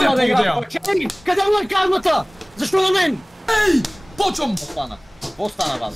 Няма да поудея. Чакай, къде му е кармата? Защо на мен? Ей! Почвам! Какво стана? Какво стана вас?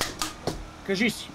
Кажи си.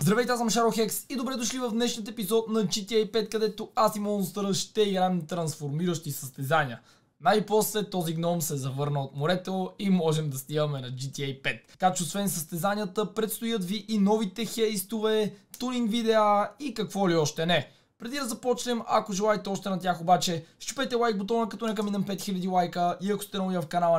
Здравейте, аз съм Шаро Хекс и добре дошли в днешният епизод на GTA 5, където аз и монстъра ще играем трансформиращи състезания. Най-после този гном се завърна от морето и можем да стигаме на GTA 5. Така че освен състезанията, предстоят ви и новите хейстове, тунинг видеа и какво ли още не. Преди да започнем, ако желаете още на тях обаче, щупете лайк бутона, като нека минем 5000 лайка и ако сте нови в канала,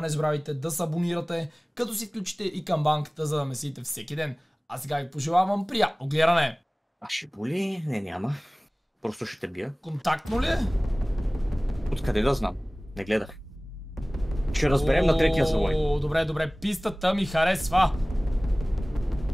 не забравяйте да се абонирате, като си включите и камбанката, за да ме следите всеки ден. А сега ви пожелавам приятно гледане. А ще боли? Не, няма. Просто ще те бия. Контактно ли е? Откъде да знам? Не гледах. Ще разберем на третия завой. Добре, добре, пистата ми харесва.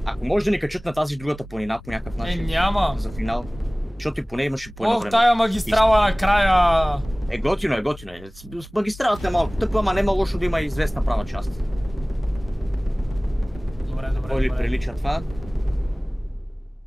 Ако може да ни качат на тази другата планина по някакъв Е, начин. няма. За финал. Защото и поне имаше по едно Ох, време. тая магистрала накрая. Е, готино е, готино е. С- Магистралата е малко тъпа, ама няма лошо да има и известна права част. Добре, добре, Кой ли добре. прилича това?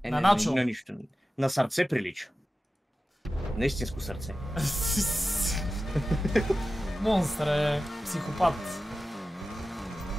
Е, На не, Начо. Не, на нищо. На сърце прилича. На истинско сърце. Монстър е психопат.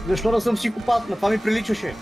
Защо да съм психопат? На това ми приличаше.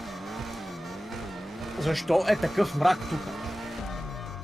Защо е такъв мрак тук?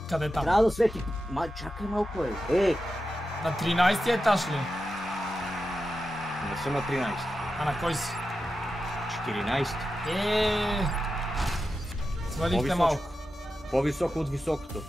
Къде там? Трябва да свети. Ма, чакай малко е. Е, На 13 етаж ли? не съм на 13. А на кой си? 14. Е. Свалихте малко. По-високо от високото.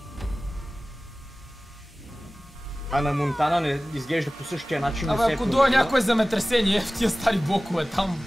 А на Монтана не изглежда по същия начин. Абе, е ако дойде някое земетресение в тия стари блокове там.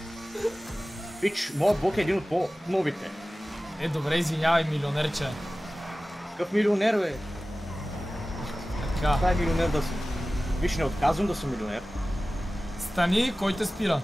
Пич, моят блок е един от по-новите. Е, добре, извинявай, милионерче. Какъв милионер, бе? Така. Това е милионер да съм. Виж, не отказвам да съм милионер. Стани, кой те спира?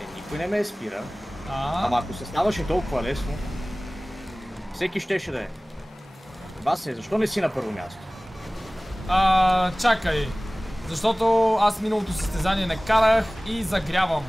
Е, никой не ме спира. А, Ама ако се ставаше толкова лесно, всеки щеше да е. Васе, защо не си на първо място? а, чакай. Защото аз миналото състезание не карах и загрявам.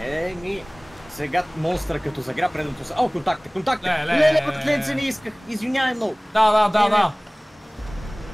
Е, ми... Сега монстъра като загря предното са... О, контакт, контакт! Ле, ле. Леле, пътленце не исках! Извинявай много! Да, да, да, Не, не. да.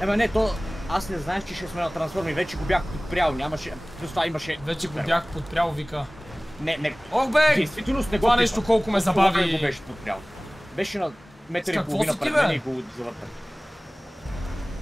Ема не, то... Аз не знаех, че ще сме на трансформи. Вече го бях подпрял. Нямаше... Плюс това имаше... Вече го бях подпрял, вика. Не, не... Ох бе! действителност не го Това нещо колко ме забави. го беше подпрял. Беше на метър и половина пред мен и го завъртах.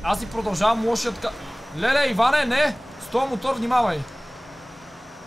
Аз си продължавам лошият. Леле, Иване, не! С този мотор внимавай!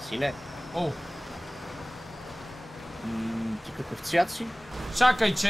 Силе, О, какъв цвят си? чакай, че...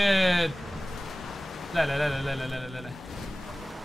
Леле, леле, леле, леле, леле.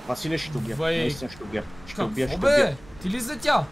Василе ще убия. Вай. Наистина ще убия. Ще убия, Какво ще убия. бе? Ти ли за тя?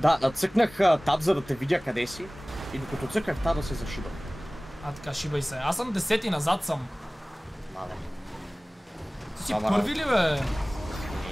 Да, цъкнах а, таб, за да те видя къде си. И докато цъках таба се зашиба. А така, шибай се. Аз съм десети, назад съм. Мале. Ти си Ама- първи ли бе?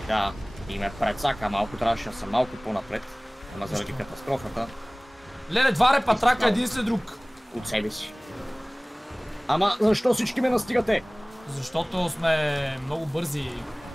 И да, и ме прецака малко, трябваше да съм малко по-напред. Ама заради катастрофата Леле, два репатрака един след друг. от себе си. Ама защо всички ме настигате? Защото сме много бързи.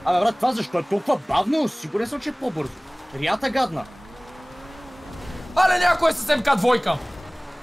Абе брат, това защо е толкова бавно? Сигурен съм, че е по-бързо. Рията гадна. Але някой е съвсем ка двойка.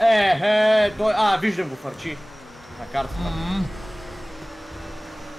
Е, е, той... А, виждам го фарчи. На картата. Ммм,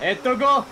Ето го!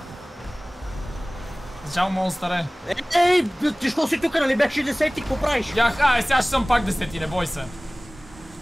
Жал монстър е. Е, Ей, бе, ти що си тук, нали беше десети, какво правиш? Бях, а, е, сега ще съм пак десети, не бой се.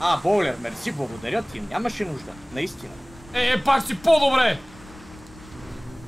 А, Боулер, мерси, благодаря ти, нямаше нужда, наистина. Е, е, пак си по-добре.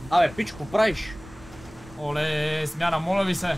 Абе, пич, какво правиш? Оле, смяна, моля ви се.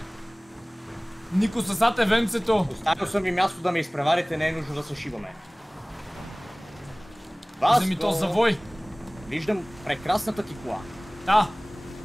Нико съсате венцето. Оставил съм ви място да ме изпреварите, не е нужно да се шибаме. Васко, Вземи то завой. Виждам прекрасната ти кола. Да,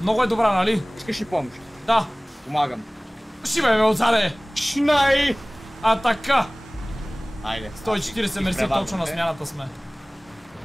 много е добра, нали? Искаш ли помощ? Да. Помагам. Шибай ме, отзаде. Шнай! А така. Айде. 140 мерси точно на те. смяната сме.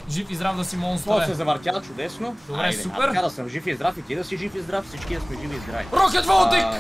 Жив и здрав да си То се монстър. завъртя чудесно. Добре, Айде, супер. А така да съм жив и здрав и ти да си жив и здрав, всички да сме живи и здрави. Рокет Волтик! А,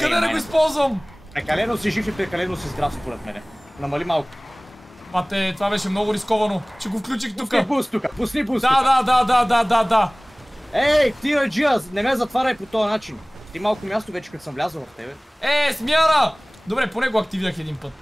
Къде да го използвам? Прекалено си жив и прекалено си здрав според мене. Намали малко. Пате, това беше много рисковано, че го включих тук. Пусни буст тук, пусни буст Да, да, да, да, да, да, да. Ей, ти Раджия, не ме затваряй по този начин. Ти малко място вече като съм влязъл в тебе. Е, смяна! Добре, поне го активирах един път.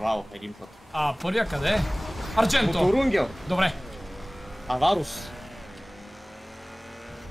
Вау, един път. А, първия къде е? Ардженто. Моторунгел, Добре. Аварус.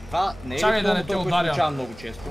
Това не е Чакай да не те ударя. много често?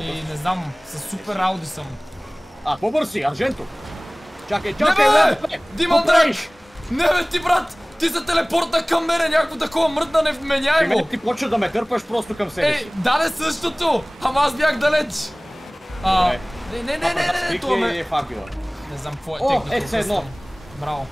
И не знам, с супер ауди съм. А, по-бърз си, Арженто! Чакай, Не чакай, бе! бе! Какво Драк! Не бе ти брат! Ти се телепорта към мене, някакво такова мръдна Ти, невменяемо! ме, ти почва да ме дърпаш просто към себе Ей, си. даде същото! Ама аз бях далеч! А, не, не, не, не, не, не, това ме... Не знам какво е О, техника. е, все едно. Браво.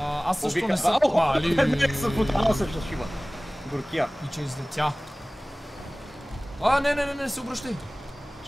А, аз също Повика- не съм... Ау, Али... Не съм потранал се с шиба. Горкия. И че излетя. А, не, не, не, не, се обръщай.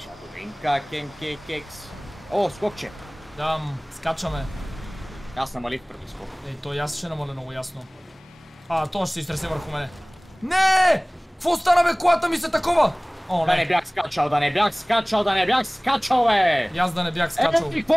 Шадовинка, кенке, кекс. О, скокче. Да, скачаме. Аз намалих преди скок. Ей, той аз ще намаля много ясно. А, то ще се изтресе върху мене. Не! Какво стана бе, колата ми се такова? О, Да не бях скачал, да не бях скачал, да не бях скачал, бе! И аз да не бях скачал. Е, какво?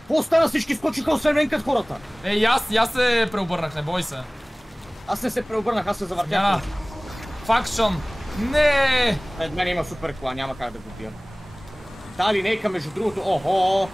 Какво стана? Всички скочиха освен мен като хората. Ей, и аз, и аз се преобърнах, не бой се. Аз не се преобърнах, аз се завъртях. Яна. Факшън. Не! Пред мен има супер кола, няма как да го бия. Та линейка, между другото, охо!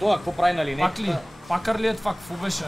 Това какво прави на линейката? Пак ли? Пакър ли е това? Какво беше?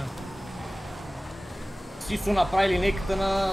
Сисо направи линейката на...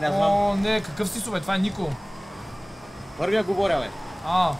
Не знам. О, не, какъв си бе? Това е Нико. Първия говоря, бе. А.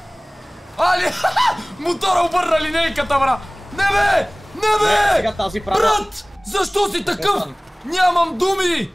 Али! Мотора обърна линейката, бра! Не бе! Не бе! сега тази права... Брат! Защо си такъв? Нямам думи!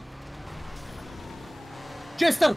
Честър!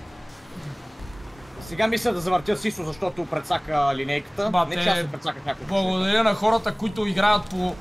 Сега мисля да завъртя Сисо, защото предсака линейката. Бате, Не че аз предсаках някой. Благодаря на хората, които играят по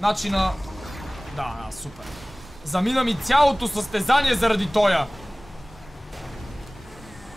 начина... Да, да, супер. Замина ми цялото състезание заради тоя.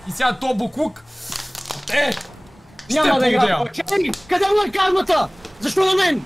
И сега то буклук... Е! Ще Няма да играя. Ей, къде му е кармата? Защо на мен?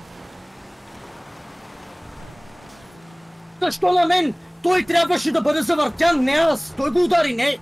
Защо на мен? Той трябваше да бъде завъртян, не аз. Той го удари, не.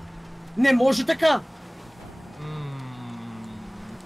Не може така.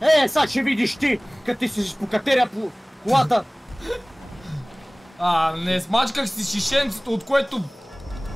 Е, сега ще видиш ти, като ти си покатеря по колата. А, не смачках си шишенцето, от което...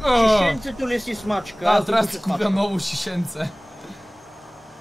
А, Шишенцето ли си смачка? Аз трябва да си купя ново шишенце.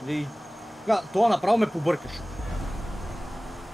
И... Ка- Това направо ме побъркаш.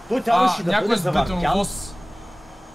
Той трябваше да бъде завъртян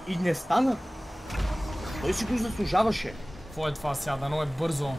и не стана. Той си го заслужаваше. Какво е това сега? Дано е бързо. О,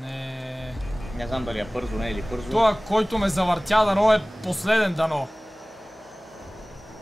не. Не знам дали е бързо, не е или бързо. Това, който ме завъртя, дано е последен дано.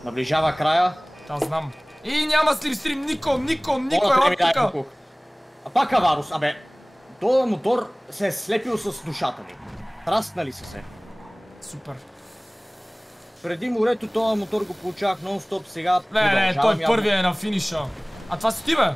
Наближава края. Та знам. И няма слипстрим, Нико, Нико, Нико, ела тука. А пак Аварус, абе. Този мотор се е слепил с душата ми. Траснали са се. Супер. Преди морето този мотор го получавах нон-стоп, сега Не, не, той явно. първия е на финиша. А това си ти, бе?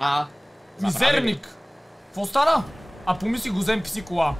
А, Мизерник. Какво стана? А помисли го взем пси кола.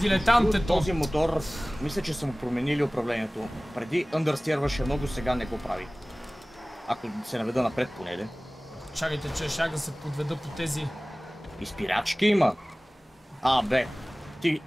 Дилетантето. Този мотор, мисля, че са му променили управлението. Преди understeerваше много, сега не го прави. Ако се наведа напред поне, де. Чакайте, че щях да се подведа по тези. И спирачки има. А, бе. Ти...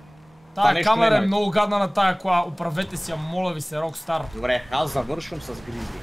Тая камера не е много гадна на тая кола. Управете си я, моля ви се, Рокстар. Добре, аз завършвам с гризли.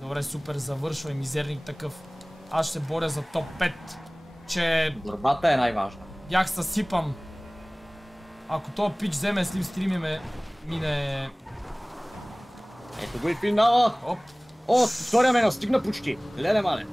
Добре, супер, завършвай, мизерник такъв. Аз ще боря за топ 5. Че Борбата е най-важна. бях съсипан. Ако този пич вземе слипстрим и ме мине... Ето го и финала. Оп. О, втория ме настигна почти. Леле мале.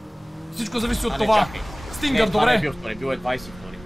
Всичко зависи от А, не, това. чакай. Стингър, Не, това не е добре. бил втори, бил е 22.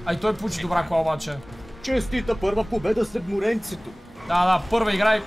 А и той получи добра кола обаче. Честита първа победа след моренцето. Да, да, първа играй.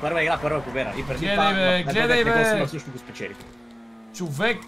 Първа игра, първа победа. И преди Гледай, това, бе, на- гледай, бе. Също го спечели. Човек.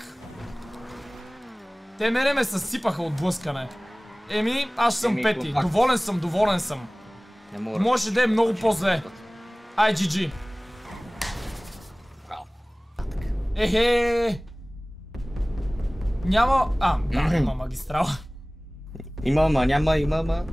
Те мене ме съсипаха от блъскане. Еми, аз съм Еми, пети. контакт. Доволен съм, доволен съм. Не мога. Може да е много по-зле. IGG. Браво. Ехе! Няма... А, да, има магистрала. Има, ма няма, има, ма.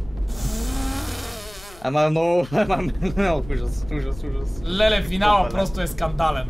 Ама много, ама много ужас, ужас, ужас. Леле, финала Опа, просто е скандален.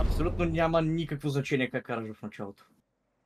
Абсолютно няма никакво значение как караш в началото.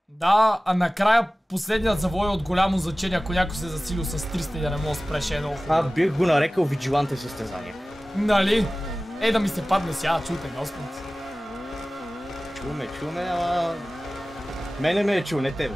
Да, а накрая последният завой е от голямо значение, ако някой се е засилил с 300 и да не може да спреш е много хубаво. бих го нарекал виджиланте състезание. Нали? Е да ми се падне сега, чуйте, господ. Чуме, чуме, ама... Мене ме е чул, не тебе.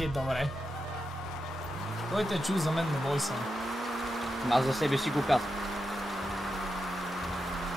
Е, добре. Той те е чул за мен, не бой се. Аз за себе си го казвам.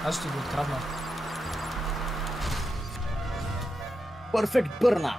Аз ще го открадна. Perfect Burnout.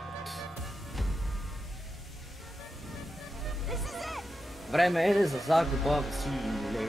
Време е за загуба, Василе.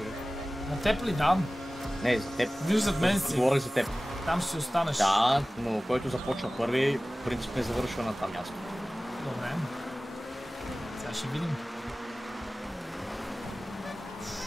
На теб ли да? Не, за теб. Виж зад мен си. Говоря за теб. Там ще си останеш. Да, но който започва първи, принцип не завършва на това място. Добре. Сега ще видим.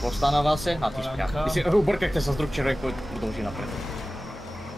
Какво стана, Васе? А, ти спря. И се объркахте с друг човек, който продължи напред.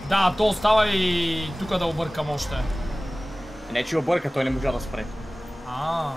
Да, то остава и тук да объркам още. Не, че обърка, той не можа да спре. А,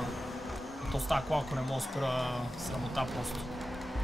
то става кола, ако не мога да спра срамота просто.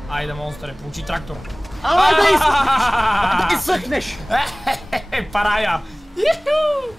Айде, монстър, получи трактор. Ай, да изсъхнеш! Да изсъхнеш! Е, парая! Иху!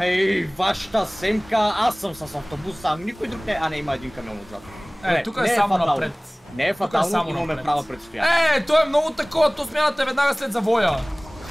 Ей, вашата семка, аз съм с автобуса, а никой друг не... А, не, има един камион отзад. Е, тук е само напред. Не е фатално, само имаме права предстояние. Е, той е много такова, то смяната веднага след завоя.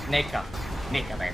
Нека, нека да е.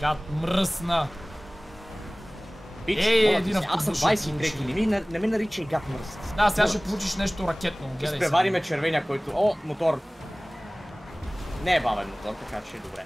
Гад, мръсна. Пич, Ей, един аз съм автобус ще 23, не ми, не ми наричай гад мърс. Да, сега ще получиш нещо ракетно. Ще Гледай спревариме червения, който... О, мотор. Не е бавен мотор, така че е добре.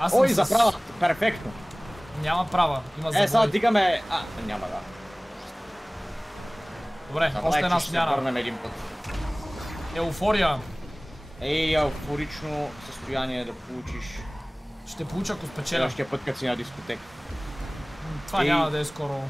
Аз Ой, с- заправа, перфектно. Няма права, има Е, сега дигаме... А, няма да. Добре, още една смяна. един път. Еуфория. Ей, еуфорично състояние да получиш Ще получа, ако спечеля. следващия път, като си на дискотека. Това Ей. няма да е скоро.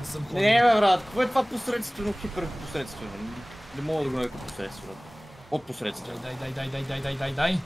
Не съм ходил. Не, бе, брат, какво е това посредствено, хипер посредствено? Не мога да го нарека посредствено. От посредствено. Дай, дай, дай, дай, дай, дай, дай, дай.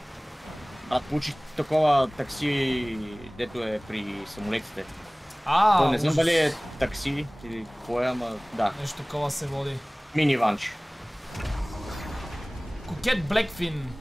Брат, получих такова такси, дето е при самолетите. А, То не знам дали е такси или какво е, ама да, Нещо такова се води. миниванче. Кокет Блекфин.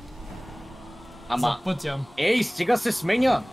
Ама, За пътя. ей, стига се сменя!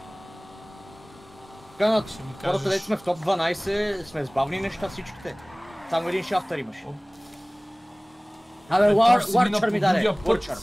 Канат, хората дето сме в топ 12, сме с бавни неща всичките. Само един шафтър имаш. Оп. Абе, Е, ларчър ми даде, ларчър.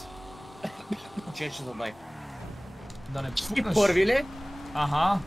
Че ще задай. Да не Ти пукнеш. първи ли? Аха.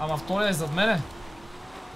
Ама втория е зад мене.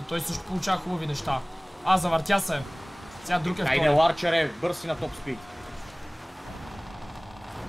И той също получава хубави неща. А, завъртя се. Сега друг е втория. ларчър е, бърз си на топ спид.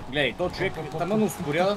Гледай, то човек тъмън ускоря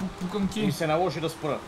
и се наложи да спра.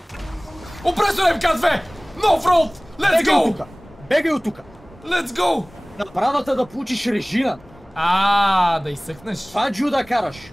Опресор МК2! No front! Let's go! Бегай от тука! Let's go! Направата да получиш режина. А, да изсъхнеш. Това е джу да караш.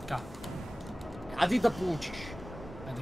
Така. Ади да получиш.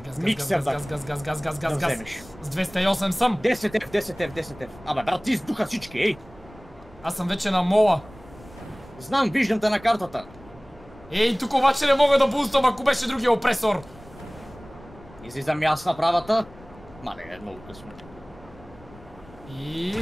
Газ, Миксер газ, газ, газ, газ, газ, газ, газ, газ. С 208 съм. 10 F, 10 F, 10 F. Абе, брат, ти издуха всички, ей! Аз съм вече на мола. Знам, виждам те на картата. Ей, тук обаче не мога да бустам, ако беше другия опресор. Излизам и аз на правата. Ма не, е много късно. И...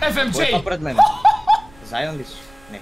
Кой е FMJ! пред мен? Заедно ли си? Не.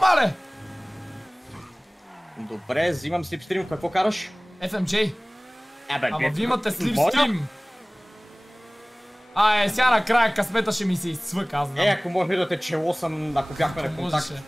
Мале! Добре, взимам слипстрим, какво караш? FMJ! Абе, Ама бе, ви имате моля? слипстрим! А, е, сега накрая късмета ще ми се изцвъка, аз знам. Е, ако може да те чело съм, ако бяхме на контакт. можеше.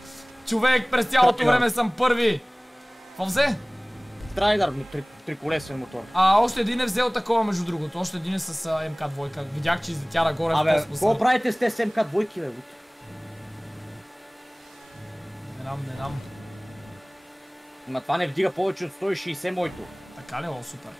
Човек, през цялото Тръпина. време съм първи. Какво взе? Страйдър, три, триколесен мотор. А, още един е взел такова, между другото. Още един е с а, МК-2. Видях, че излетя нагоре в Абе, космоса. какво правите с те СМК двойки, бе? Не знам, не знам. Ма това не вдига повече от 160 моето. Така ли? О, супер.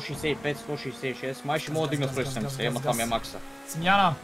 165, 166, май ще мога да дигна Газ, газ, газ, 170, ама ми е макса. Смяна.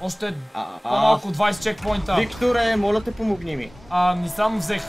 Още по-малко 20 чекпоинта. Викторе, моля те помогни ми. А, Нисан взех.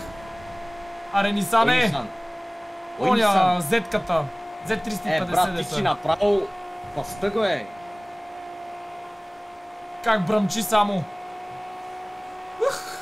Аре, Нисан е. Оня, Нисан? Z-ката. Е, брат, ти Z350 си е. направил паста го е. Как бръмчи само. Ух.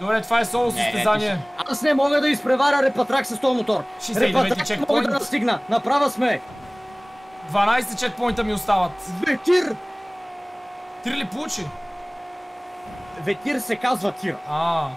Добре, това е соло Не, не, ти състезание. Аз не мога да изпреваря репатрак с този мотор. 69 Репатрак мога да настигна. Направа сме. 12 чекпоинта ми остават. Ветир. Три ли получи? Ветир се казва тир. А,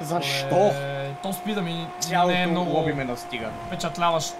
Защо? Е, то спида ми не е Цялото много лоби ме настига. впечатляващ.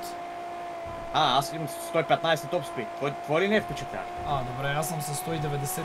А, аз имам 115 топ спид. Твой, твой ли не е впечатляващ? А, добре, аз съм с 190.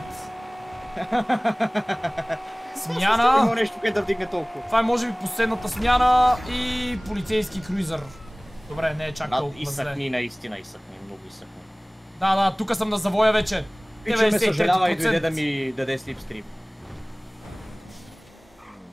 Има Смяна. нещо, къде да вдигне толкова. Това е може би последната смяна и полицейски круизър. Добре, не е чак Над толкова зле. изсъхни, наистина изсъхни, много изсъхни. Да, да, тук съм на завоя вече. Пича ме съжалява и 93%. дойде да ми даде слипстрим.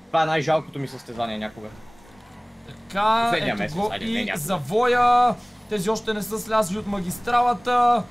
Това е най-жалкото ми състезание някога. Така, Последния ето месец, го айде, не и завоя. Тези още не са слязли от магистралата.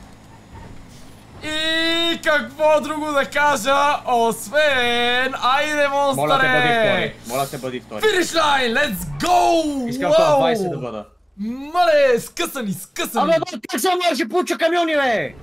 И какво друго да кажа, освен... Айде, монстъре! Моля те бъди втори. Моля те бъди втори. Финиш лайн, let's go! Искам това 20 да бъда. Мале, скъсани, скъсани! Абе, бе, как съм ще получа камиони, бе?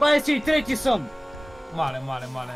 23 съм. Мале, мале, мале.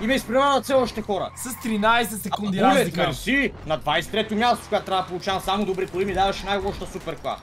И ме изпреварват все още хора. С 13 секунди Булет, разлика. мерси! На 23-то място, когато трябва да получавам само добри коли, ми даваше най-лошата супер кола.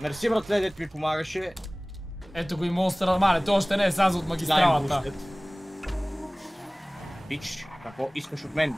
Мерси, братле, дет ми помагаше. Ето го и монстъра, мале, той още не е слязъл от магистралата. Бич, какво искаш от мен?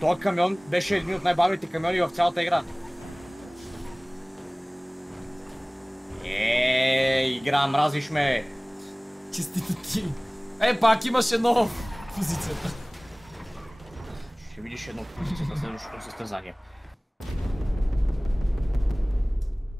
Този камион беше един от най-бавните камиони в цялата игра. Еее, игра, мразиш ме. Честито ти. Е, пак имаш едно в позицията. Ще видиш едно от позицията следващото състезание.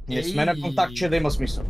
Не сме на контакт, че да има смисъл.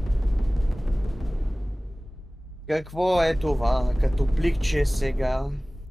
Какво е това, като пликче сега?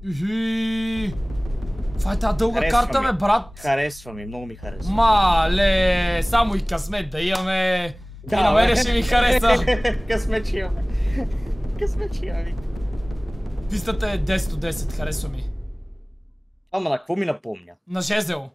Ихи. Това е тази дълга Харесва карта, ми. бе, брат. Харесва ми, много ми харесва. Мале, само и късмет да имаме. и Да, на бе. мене ще ми хареса. Късмет, че имаме. Късмет, че имаме. Пистата е 10 от 10, харесва ми. Ама на какво ми напомня? На жезел.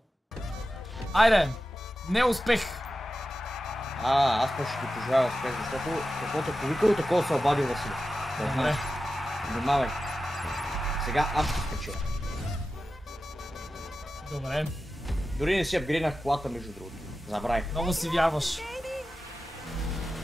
Айде, не успех. А, аз пък ще ти пожелая успех, защото каквото е повикал, такова се обадил Василев. Да знаеш. Внимавай. Сега аз ще спечеля. Добре, Дори не си апгрейнах колата, между другото. Забравих. много си вярваш.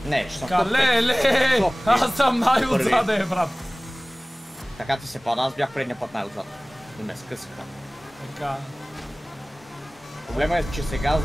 Не, ще съм Така, топ пет. леле, Топ пет. аз съм най-отзаде, брат. Така ти се пада, аз бях предния път най-отзад. И ме скъсаха. Така, Проблема е, че сега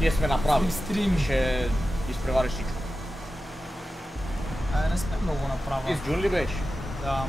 ние сме направи. стрим. Ще изпревариш всичко. Ай, не сме много направа. Ти с Джун ли беше? Да,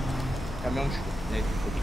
Камиончето. Не, ти ходи.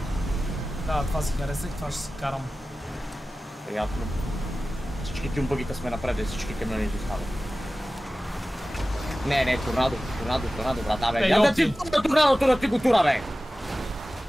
да, това си харесах, това ще си карам. Приятно. Всички тюмбъгите сме напред, всички камиони изостават. Не, не, торнадо, торнадо, торнадо, брат, да бе. Я да ти тура торнадото да ти го тура, бе!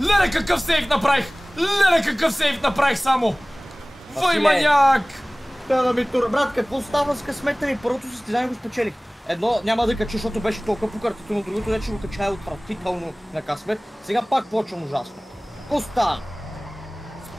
Леле, какъв сейф направих! Леле, какъв сейф направих само! Василе. маняк! Да, да ми тура, брат, какво става с късмета ми? Първото състезание го спечелих. Едно няма да кача, защото беше толкова по картата, но другото вече го кача е отвратително на късмет. Сега пак почвам ужасно. Какво става?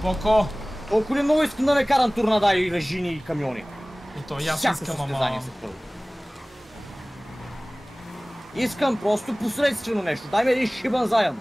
Поко! Толкова ли много искам да не карам турнада и режини и камиони? И то, аз Всяко искам, ама... Искам просто посредствено нещо. Дай ми един шибан заем.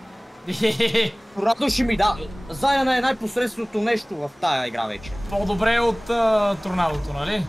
Радо ще ми да. Заема е най-посредственото нещо в тая игра вече. По-добре от а, торнадото, нали?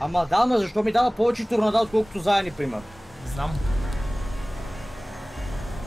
Ама да, ама защо ми дава повече торнада, отколкото заедни, пример? Не знам.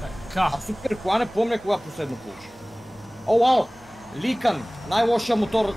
Така. А супер кола не помня кога последно получи. О, вау! Ликан! Най-лошия мотор.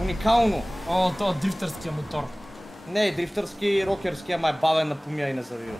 Уникално. О, то е дрифтърския мотор. Не, дрифтърски, рокерски, ама е бавен на помия и не завива.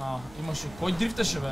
А, имаше... Кой дрифташе, бе?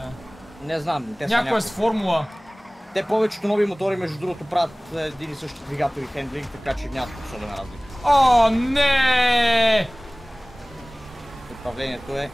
Не знам, те са е някои. с формула. Те повечето нови мотори, между другото, правят е, един и същи двигател и хендлинг, така че нямат особена разлика. О, не! Управлението е...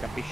Капиш.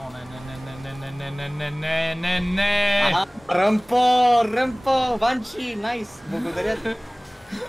О, не, не, не, не, не, не, не, не, не, не, не. Ага, Ръмпо, Ръмпо, Ванчи, найс, благодаря ти.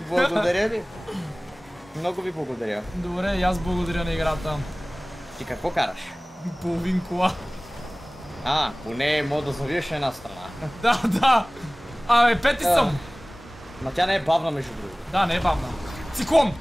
Благодаря ви. Много ви благодаря. Добре, и аз благодаря на играта. Ти какво караш? Половин кола. А, поне мога да завиеш една страна. Да, да. Абе, пети А. съм. Ма тя не е бавна между другото. Да, не е бавна. Циклон!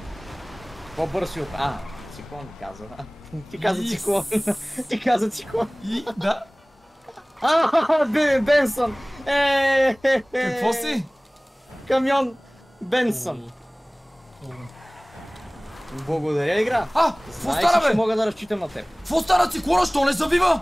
По-бърз си от... А, циклон каза. А, Ти каза Yes. циклон. Ти каза циклон. И, да. А, Бен- Бенсън! Е, е, е, Какво си? Камион Бенсън. О. Благодаря, игра. А, какво стана, бе? мога да разчитам на теб. Какво стана циклона? Що не завива?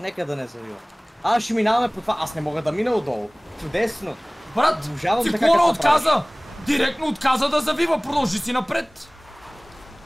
Нека да не завива. А, ще минаваме по това. Аз не мога да мина отдолу. Чудесно. Брат, циклона отказа. Директно отказа да завива. Продължи си напред.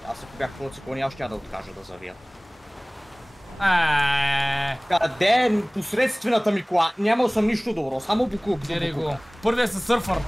Аз ако бях по циклони, аз ще да откажа да завия. Еее. Къде е посредствената ми кола? Нямал съм нищо добро, само буклук. Гледай го. Първият със сърфър.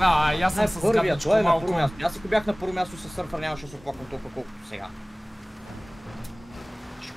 А, аз съм с първия, гадничко е малко. Аз ако бях на първо място с сърфър, нямаше да се оплаквам толкова колкото сега.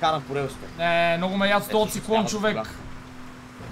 Карам по релсите. Не, много ме яд този циклон, човек.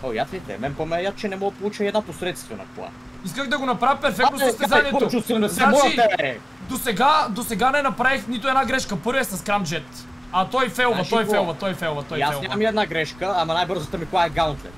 О, яд ли те? Мен по-ме яд, че не мога да получа една посредствена кола. Исках да го направя перфектно състезанието. повече от 70, Значи, моля те, бе. до сега, до сега не направих нито една грешка. Първият е с крамджет. А той фейлва, Знаеш ли той фейлва, той фейлва, той И аз фейлва. нямам една грешка, ама най-бързата ми кола е гаунтлет.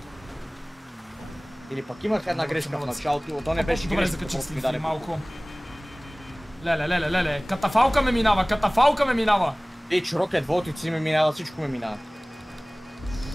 Или пък имах една грешка в началото, то не беше Добре, грешка, закачих си малко. Леле, леле, леле. Катафалка ме минава, катафалка ме минава. Е, Дич, Рокет, Волтици ми минава, всичко ми минава.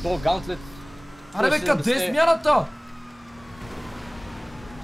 То Гантлет... Аре бе, къде е смяната?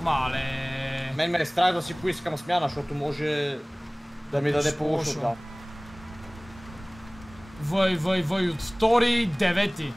Мале... Мен ме е страх да си поискам смяна, защото може да ми даде по-лошо. Да. Въй, въй, въй, от втори, девети.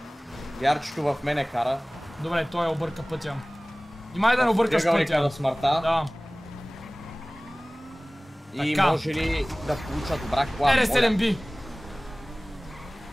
Вярчето в мене кара. Добре, той обърка пътя. Внимай да не объркаш пътя. Да смърта. Да. И може ли да получа добра кола?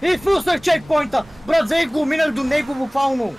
И фуснах чекпоинта! Брат, взех го, минах до него буквално!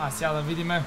А, сега да видиме.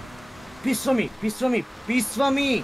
Писва ми, писва ми, писва ми!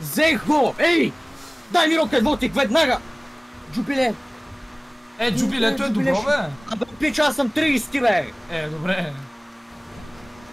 Взех го! Ей! Дай ми рокет, волтик, веднага! Джубиле! Е, джубилето е добро, бе. Абе, пича, аз съм 30, бе! Е, добре.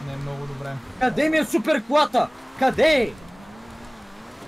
Не е много добре. Къде ми е супер колата? Къде?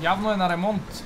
Явно е на ремонт.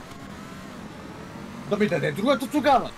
Да ми даде другата тогава!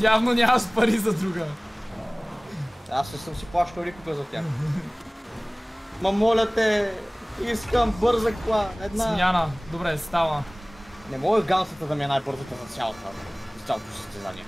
Явно нямаш пари за друга. Аз не съм си плащал никога за тях. Ма моля те, искам бърза кола, една. Смяна. Добре, става. Не мога ганцата да ми е най-бързата за цялата, за цялото състезание.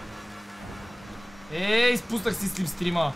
Е, изпуснах си слипстрима.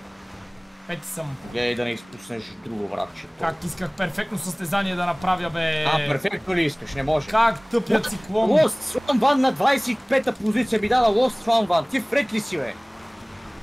Пети съм. Гледай да не изпуснеш друго братче. Как исках перфектно състезание да направя, бе. А, перфектно ли искаш? Не може. Как тъпия циклон. Лост Сланван на 25-та позиция ми дава Лост Сланван. Ти вред ли си, бе?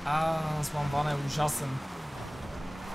А, Сламван е ужасен.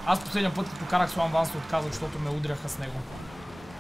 Аз последния път, като карах Сламван, се отказах, защото ме удряха с него.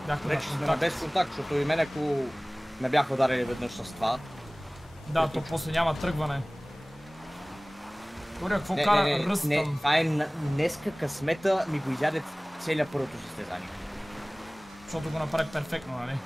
Бяхме Вече на контакт. без контакт, защото и мен ако ме бяха ударили веднъж с това. Да, то после няма тръгване. Втория, какво Не, кара не, не, не, това е днеска късмета ми го изяде целият първото състезание. Защото го направи перфектно, нали?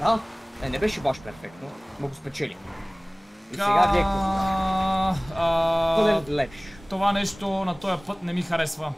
Да, не, не беше баш перфектно, но го спечели. И сега. А, а, Пълен лепш. Това нещо на този път не ми харесва.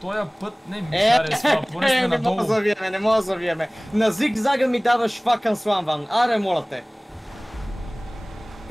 Този път не ми Е, харесва, поне сме не мога надолу. да завиеме, не мога да завиеме. На зигзага ми даваш факън сламван. Аре, моля те.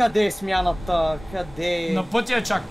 Къде е смяната? Къде е? На пътя е чак.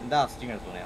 Да, стигнах до нея.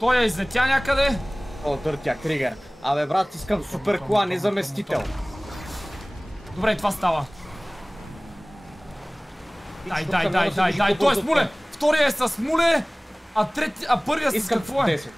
Той я излетя някъде. О, дъртя, Кригер. Абе, брат, искам супер кола, не заместител. Добре, това става. Дай, дай, дай, дай, дай. Той е с муле. Втория е с муле, а, трети, а първия с какво е? 10.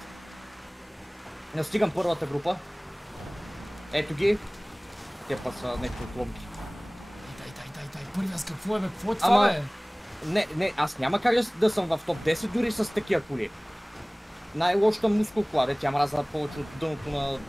Настигам първата група. Ето ги. Те па са някакви отломки. Първия с какво е, бе? Какво е това, Ама- бе? Не, не, аз няма как да, съм в топ 10 дори с такива коли. Най-лошата мускул кола, де тя мраза повече от дъното на...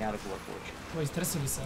Няма да говоря повече. Той изтреса ли се?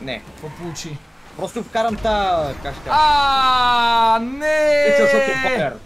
Не, Какво получи? просто вкарам та... Как ще кажа? А, не! Пича, защото е фаер.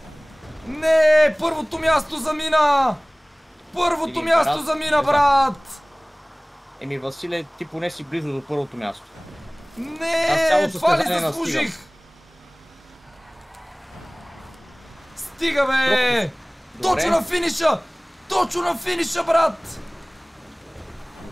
Не! Първото място замина! Първото място замина, не брат! Еми, Василе, ти поне си близо до първото място. Не! Това ли заслужих? Стига, бе! Точно на финиша! Точно на финиша, брат!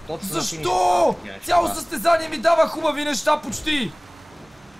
Точно Защо? е Цяло състезание ми дава хубави неща почти!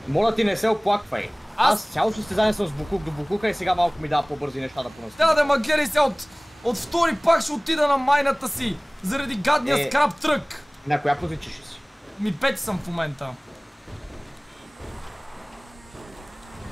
Моля ти, не се оплаквай. Аз- Аз цяло състезание съм с Букук до Букука и сега малко ми дава по-бързи неща да понася. Трябва да ма гледай сега от, от втори пак ще отида на майната си! Заради гадния Е. скрап трък! На коя позиция ще си? Ми пети съм в момента.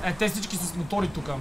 Е, те всички са с мотори тука.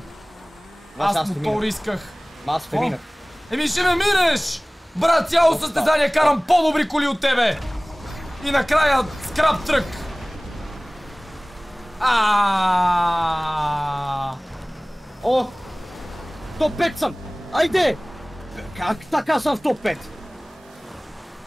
Аз, Аз те мотор исках. Аз те О, минах. Еми ще ме минеш! Брат, цяло състезание карам по-добри коли от тебе! И накрая скрап трък! А. О! Топ 5 съм! Айде! Как така съм в топ 5?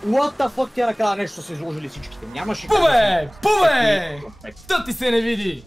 What the fuck, тя накрая нещо са изложили всичките. Нямаше Пуве! Пуве! Та ти се не види!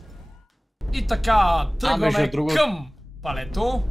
И така, тръгваме другото- към палето.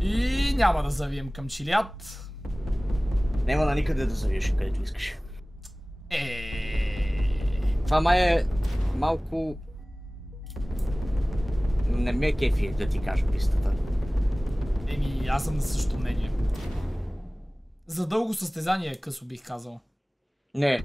И няма да завием към чилят. Няма на никъде да завиеш където искаш. Е. Това май е малко... Не ме кефи, да ти кажа пистата. Еми, аз съм на същото мнение. За дълго състезание е късо, бих казал. Не.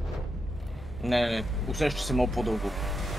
Не, не, усеща се много по-дълго,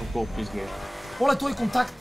отколкото изглежда. Оле, той контакт!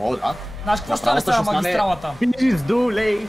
О, да. Знаеш какво стане с тази ще стане- магистралата? Пиздулей!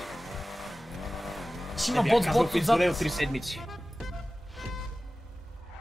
Ще има Не бот бях бот отзад. три седмици.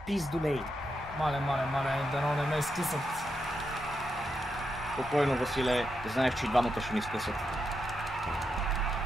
Пиздулей. Мале, мале, мале, дано не ме скъсат. Спокойно, Василе, знаеш, че и двамата ще ни скъсат.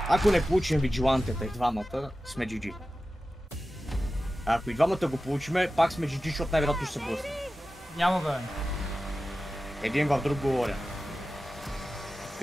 Ако не получим виджилантета и двамата, сме GG. А ако и двамата го получиме, пак сме GG, защото най-вероятно ще се блъснем. Няма бе. Един в друг говоря.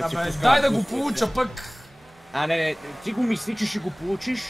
Абе, дай да го получа пък. А, не, не, ти го мисли, че ще го получиш.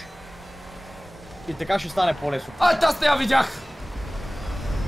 И така ще стане по-лесно. Ай, аз те я видях!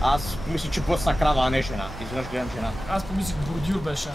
Аз мисля, че блъсна крава, а не жена. Изведнъж гледам жена. Аз помислих бордюр беше.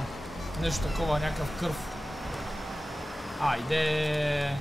Нещо такова, някакъв кърв. Айде.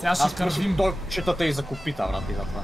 Сега ще Аз кървим. той четата и за копита, брат, и за това.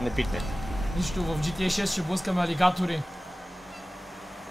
Не питай. Нищо, в GTA 6 ще блъскаме алигатори.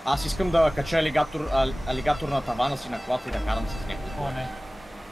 Аз искам да кача алигатор, ал, алигатор на тавана си на колата и да карам с него. О, не.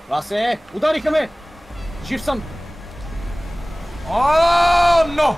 Това се е! Удариха ме! Жив съм! О, но!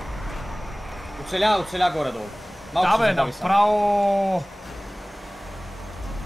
Оцеля, оцеля горе-долу. Малко Да бе, направо...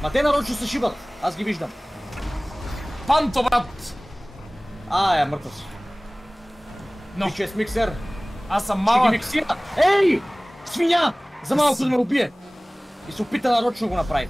Ма те нарочно се шибат. Аз ги виждам. Панто, брат! А, е, мъртъв си. Но, Пиче с миксер. аз съм Ще ги малък. миксира. Ей! Свиня! За малко да ме убие. И се опита нарочно го направи.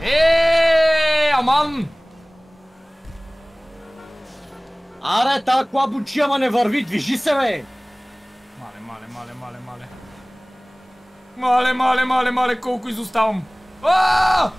Еее, аман! Аре, тая кола ама не върви, движи се, бе! Мале, мале, мале, мале, мале. Мале, мале, мале, мале, колко изоставам. А!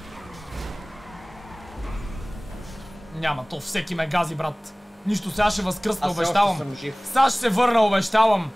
Няма, то всеки ме гази, брат. Нищо, сега ще възкръсна, обещавам. Сега ще се върна, обещавам.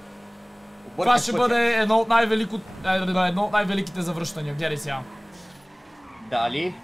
Това ще пътя. бъде едно от, най-велико, е, едно от най-великите завръщания. Гледай сега. Дали?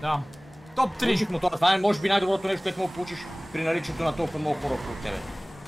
Да. Топ 3. Получих мотора. Това е може би най-доброто нещо, което мога да получиш при наличието на толкова много хора около тебе.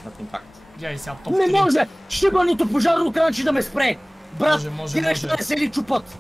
На контакт. Гледай сега, топ Не 3. може! Шибаното пожарно кранче да ме спре! Брат, Може, може, ти нещо не се ли чупат?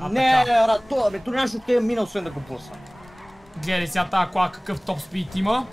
А, не, така. брат, то, бе, то нямаше откъде мина, освен да го блъсна. Гледай сега тази кола какъв топ спид има.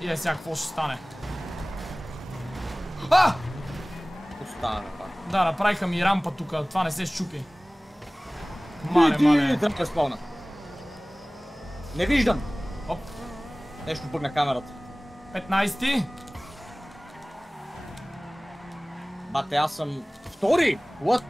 И е сега какво ще стане. А! Остана пак. Да, направиха ми рампа тук, това не се щупи. Мале, мале. Трябва да спълна. Не виждам. Оп, Нещо бъгна камерата. 15. Бате, аз съм втори. What?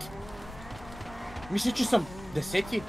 Мисля, че съм десети.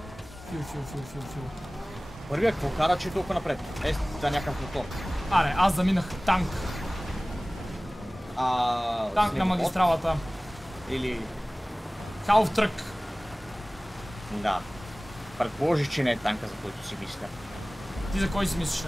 Фил, фил, фил, фил, фил. Първия какво кара, че е толкова напред? Е, за някакъв мотор. Аре, аз заминах танк. А, Танк на магистралата. Или... Халф трък. Да. Предположих, че не е танка, за който си мисля. Ти за кой си мислиш?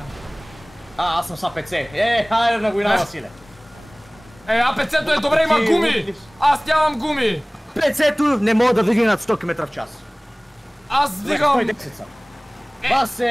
А, аз съм са ПЦ. Е, хайде на война, Е. Василе. Е, АПЦ-то е добре, има гуми! Аз нямам гуми! ПЦ-то не мога да вдигне над 100 км в час. Аз вдигам... 110 съм. Е! Аз съм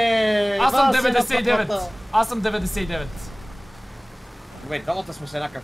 Васе на 99. пътната. Аз съм 99. Добре, двамата сме с еднакъв.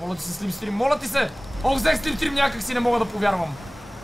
Моля ти се, слимстрим, моля ти се! О, взех слимстрим, някак си не мога да повярвам.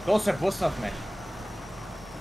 То се блъснахме.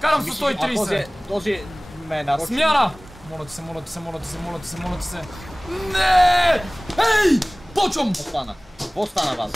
Карам с Мисля, а този, 130. този ме е нарочен. Смяна! Моля ти се, моля ти се, моля ти се, моля ти се, моля ти се. Не! Ей! Почвам! Какво стана? Какво стана вас?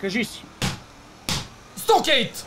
Кажи си. Стокейт!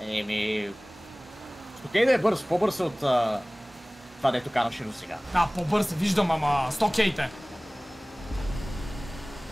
Еми... Окей да е бърз, по-бърз е от а, това, дето караше до сега. А, по-бърз, виждам, ама стокейте.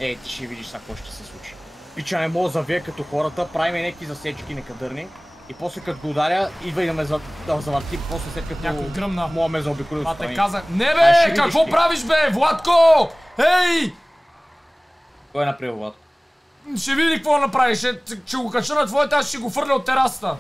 Е, ти ще видиш сега какво ще се случи. Пича не мога да завие като хората, правиме някакви засечки некадърни. И после като го ударя, идва и да ме за... да завърти, после след като... Някой гръмна. Мога ме заобиколи Това те казах. Не А, ще бе, видиш какво ти. правиш бе, Владко? Ей! Кой е направил Влад? Ще види какво направиш, ще, ще го кача на твоята, аз ще го фърля от терасата.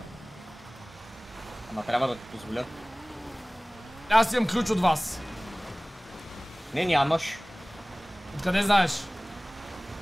Ама трябва да ти позволя. Аз имам ключ от вас. Не, нямаш. Откъде знаеш?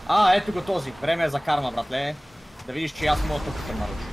А, ето го този. Време е за карма, братле. Да видиш, че аз мога тъпкам нарочно.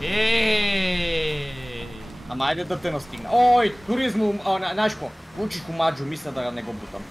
Еее. Ама айде да те настигна. Ой, туризмо, знаеш какво? Получих омаджо, мисля да не го бутам.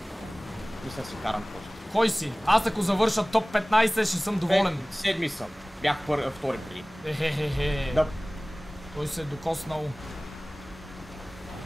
Мисля да си карам просто. Кой си? Аз ако завърша топ 15 ще съм доволен. Е, седми съм. Бях пър... втори преди. Ехехехе. Да, Той се е докоснал.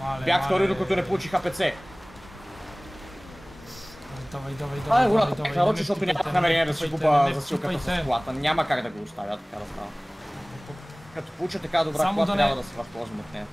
Мале, бях втори, докато не получих АПЦ. Давай, давай, давай. е давай, давай, кара, не защото нямах намерение да си губа засилката с колата. Няма как да го оставя така да става. Като получа така добра кола, трябва да се възползвам от нея.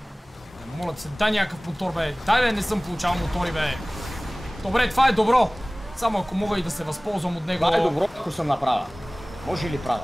Моля се, дай някакъв мотор, бе. Дай, бе, не съм получавал мотори, бе. Добре, това е добро. Само ако мога и да се възползвам от него. Това е добро, ако съм направя. Може ли правя?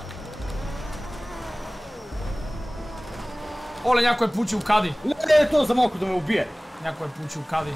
Оле, някой е получил кади. Не, не, то за малко да ме убие. Някой е получил кади.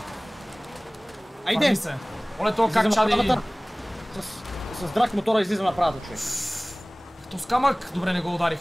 Айде! Се. Оле, то как Излизам чади... С, с драк мотора излизам на правата, човек. То с камък. Добре, не го ударих.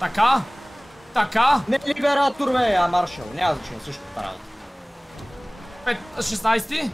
Така. Така. Не либератор, бе, а маршал. Няма значение, същата работа. 5, 16.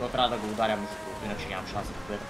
То трябва да го ударя, между другото, иначе нямам шанс да победа.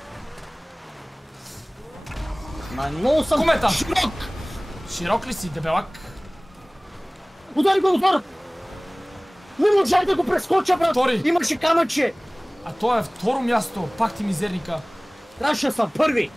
Ма много съм Комета! широк! Широк ли си, дебелак? Удари го мотора! Не можах да го прескоча, брат! Втори. Имаше камъче! А то е второ място. Пак ти мизерника. Трябваше съм първи!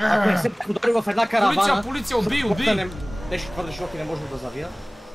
Ако не се бях ударил в една каравана... Полиция, полиция, убий, убий. Не, беше твърде широк и не можех да завия.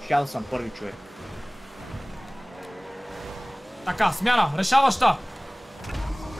Щя да съм първи човек. Така, смяна. Решаваща.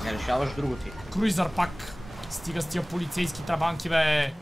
Не решаваш друго ти. Круизър пак. Стига с тия полицейски трабанки, бе.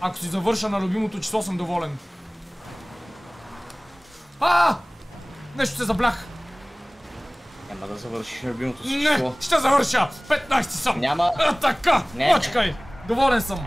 Ако си завърша на любимото число, съм доволен. А! Нещо се заблях. Няма да завършиш любимото си Не, число. ще завърша. 15 съм. Няма. А, така. Не. Мачкай. Доволен съм.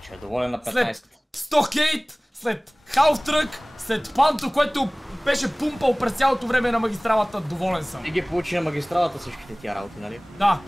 Че е доволен на След 15. Стокейт, след Халфтрък, след Панто, което беше пумпал през цялото време на магистралата, доволен съм. Ти ги получи на магистралата всичките тия работи, нали? Да.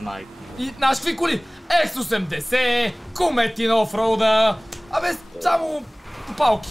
Майко. И знаеш какви коли? X80, комети на офроуда. Абе, само попалки.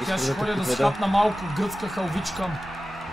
Искам аз ще ходя да схапна малко гръцка халвичка.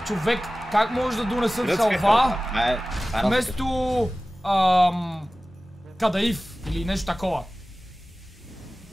Човек, как може да донесат Гръцка халва е, е вместо ам, кадаив или нещо такова?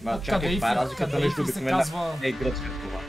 Ма, чакай, това е ли- разликата между обикновена казва? не и гръцка това.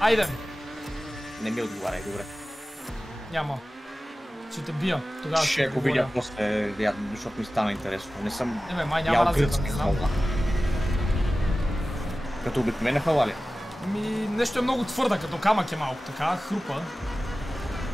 Айде, Не ми отговаряй, добре. няма. Ще те бия. Тогава Ще го отговоря. видя после, защото ми стана интересно. Не съм Не бе, май няма разлика, не знам. Като обикновена халва ли? Ми, нещо е много твърда, като камък е малко така, хрупа.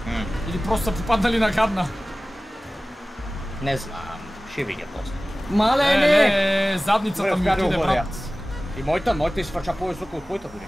М. Или просто са попаднали на гадна. Не знам. Ще видя после. Мале, Е, не! не, задницата ми отиде, брат. И моята, моята изфърча по-високо от твоята дори.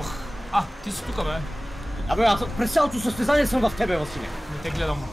Ох. А, ти си тука, бе. Абе, аз през цялото състезание съм в тебе, Василе. Не те гледам.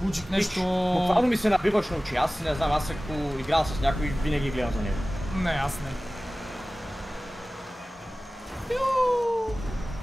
Получих нещо... Буквално ми се набиваш на очи. Аз не знам, аз ако играл с някой, винаги гледам за него. Не, аз не.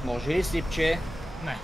Може ли слипче? Не.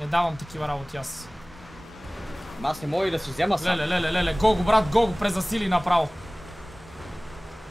Не давам такива работи аз. Аз не мога и да си взема сам. Леле, леле, леле, го го, брат, го го, презасили направо.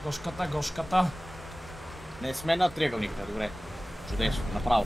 Гошката, гошката. Не сме на триъгълника, добре. Чудесно, направо.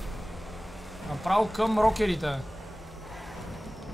Направо към рокерите.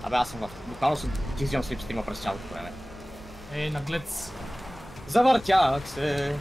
Абе, аз съм в... Буквално съм ти взимам слип стрима през цялото време. Ей, наглец. Завъртях се.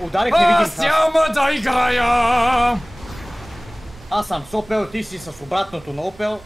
Ударих невидим Аз хас. няма да играя! Аз съм с Опел, ти си с обратното на Опел.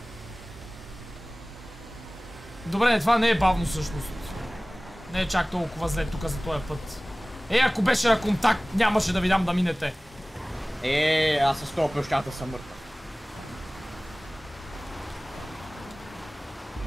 Добре, това не е бавно всъщност. Не е чак толкова зле тук за този път. Е, ако беше на контакт, нямаше да ви дам да минете. Е, аз с този да съм мъртъв.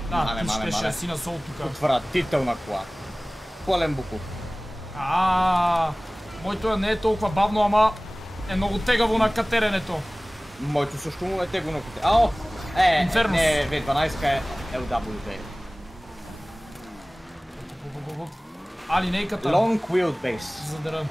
Да, Мале, ти мале, щеше мале. да си на сол тук. Отвратителна кола. Пълен букук. А, моето не е толкова бавно, ама е много тегаво на катеренето. Моето също му е тегло на коте. Ао! Е, Инфернус. не, V12 е LWD. А, линейката. Long wheelbase. Задъра.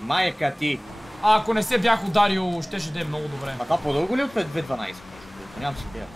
Майка ти. А, ако не се бях ударил, щеше да е много добре. А това по-дълго ли е от V12? между другото? Нямам си идея.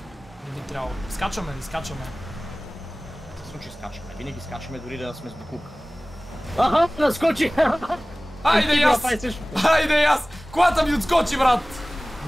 Не би трябвало. Скачаме ли? Скачаме. В случай скачаме. Винаги скачаме дори да сме с букук. Аха, наскочи! Айде и аз! Айде и аз! Колата ми отскочи, брат!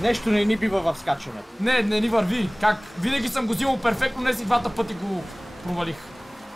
Нещо не ни бива в скачането. Не, не ни върви. Как? Винаги съм го взимал перфектно, днес и двата пъти го провалих.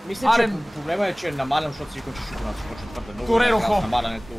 Мисля, Аре. че проблема е, че е намалям, защото си конче шоколад, ще почне твърде много. Тореро хо. Намалянето...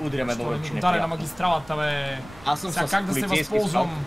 Удряме много, не че ми не го даде на магистралата, бе. Аз съм Сега с как да се възползвам?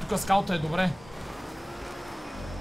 Тук скаута е добре.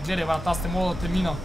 Гледай, брат, аз не мога да те мина.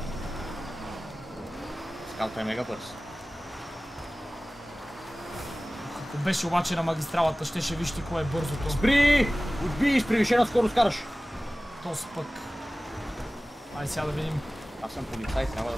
Скаута е мега бърз. Ако беше обаче на магистралата, ще ще виж ти кое е бързото. Спри! С превишена скорост караш. То пък. Ай сега да видим. Аз съм полицай, трябва да,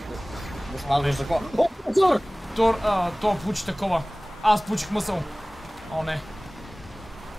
да спазваш закон. О, Зор! Тор, а, той получи такова. Аз получих мъсъл. О, не.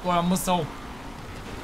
Той е мъсъл.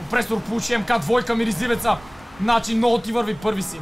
Опресор получи МК двойка ми резивеца. Значи много ти върви първи си.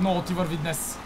Много ти върви днес.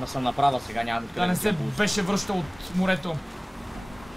Да съм направа сега, няма откъде Да не се беше връщал от морето.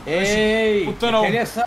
Ей, потънал. къде ли са?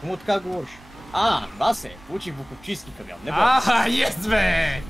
Кому така говориш? А, да се, получих букопчийски камион. Не бе. Аха, ес бе!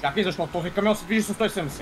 Чакай, защото този камион се движи с 170.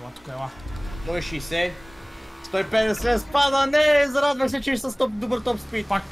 Ела, тук ела. 160. 150 спада, не, зарадвах се, че е с топ, добър топ спид. Пак.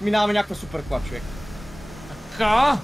Минаваме някаква супер клап, човек. Така.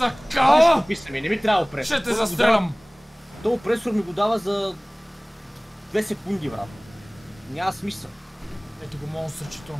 Ай, Така. ще писаме, не ми трябва опресор. Ще те застрелям. Той опресор ми го дава за 2 секунди, брат. Няма смисъл. Ето го монстрчето.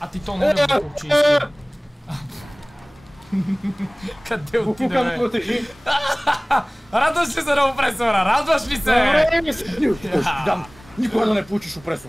А ти то не е Е, букулчийски. Къде Букука бе? Радваш ли се на опресора? Радваш ли се? Добре. Ще ти дам. Никога да не получиш опресор.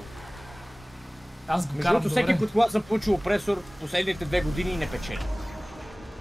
Аз го карам другото, всеки добре. път, когато съм получил опресор, последните две години не печели.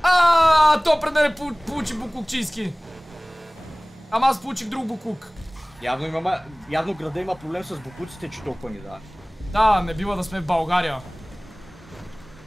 А, то пред мен е получи букулчийски. Ама аз получих друг букук. Явно, има, явно града има проблем с букуците, че толкова ни дава. Да, не бива да сме в България.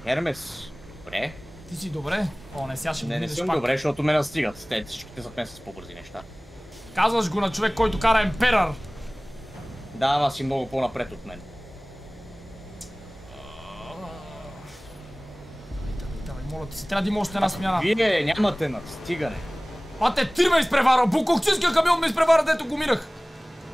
Ермес. Добре. Ти си добре? О, не, сега ще Не, не съм пак. добре, защото ме настигат. Те всичките зад мен са с по-бързи неща. Казваш го на човек, който кара Емперър. Да, ама си много по-напред от мен. Моля ти се, трябва да има още една смяна. Вие нямате настигане. А те ти ме изпревара! Букокчинския камион ме изпревара, дето го минах!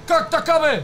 Как така, бе?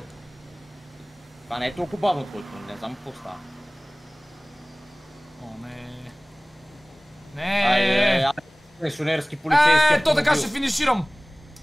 Това не е толкова бавно, твоето. Не знам какво става. О, не. Не. айде, пенсионерски полицейски Е, то така ще финиширам.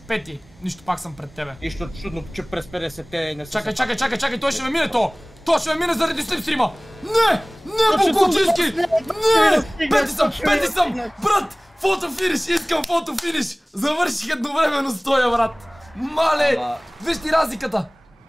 Пети, нищо пак съм пред тебе. Нищо чудно, че през 50-те не са... Чакай, чакай, чакай, чакай, той ще ме мине то! Той ще ме мине заради слипстрима! Не! Не, Буколчински! Не! Пети съм, пети съм! Брат! Фото финиш! Искам фото финиш! Завърших едновременно с тоя, брат! Мале! Ама- Виж ти разликата!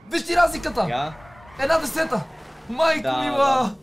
Виж ти разликата! Я? Една десета! Майко Да, мила!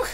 Ух!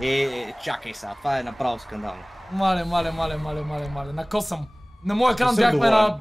Е, е, чакай сега, това е направо скандално. Мале, мале, мале, мале, мале, мале. Накосам. На моя екран бяхме доволен. на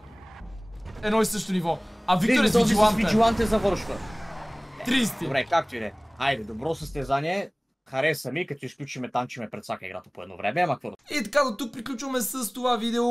едно и също ниво. А Виктор е Виж, с този с. Vigilante завършва. 30. Добре, както и да е. Айде, добро състезание. Хареса ми, като изключиме танчиме пред всяка играта по едно време, ама какво И така до тук приключваме с това видео.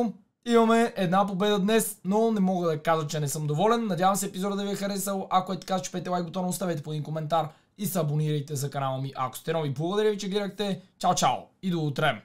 Имаме една победа днес, но не мога да кажа, че не съм доволен. Надявам се епизода да ви е харесал. Ако е така, чупете лайк бутона, оставете по един коментар и се абонирайте за канала ми, ако сте нови. Благодаря ви, че гледахте. Чао, чао и до утре!